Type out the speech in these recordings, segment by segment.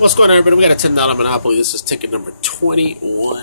What's going on, everybody? We got a $10 Monopoly. This is ticket number 21.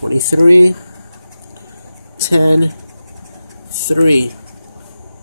23, 10, 3,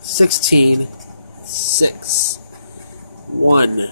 16, 6, 1,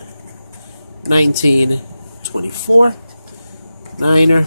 19, 24, 9,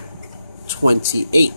28,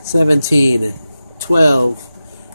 17, 12,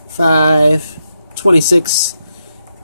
5, 26,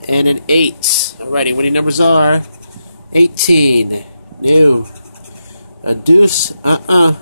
and an 8. Alrighty, winning numbers are 18, new, a deuce, uh-uh,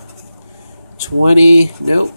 20, nope,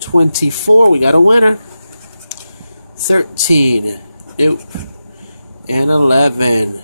24, we got a winner, 13, nope, and 11.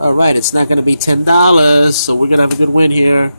Alright, it's not going to be $10, so we're going to have a good win here.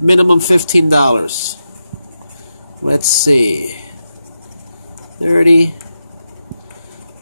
Minimum $15. Let's see. 30.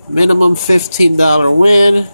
Minimum $15 win.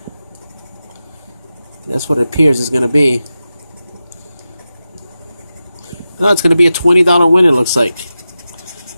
That's what it appears is going to be. No, it's going to be a $20 win, it looks like.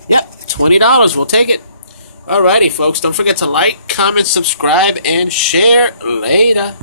Yep, $20. We'll take it. Alrighty, folks. Don't forget to like, comment, subscribe, and share. Later.